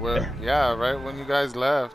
Well, yeah, right when you guys left.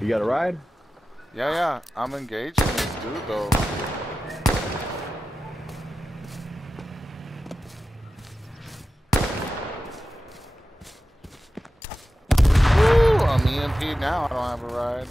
You got a ride? Yeah, yeah. I'm engaging this dude though. Woo! I'm EMP now. I don't have a ride.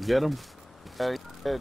Get him? Yeah, he did.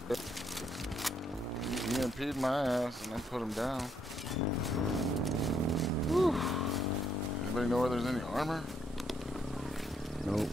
He EMP'd my ass and then put him down. Whew. Anybody know where there's any armor? Nope.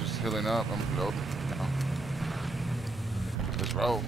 Just healing up. I'm loading now. Let's roll.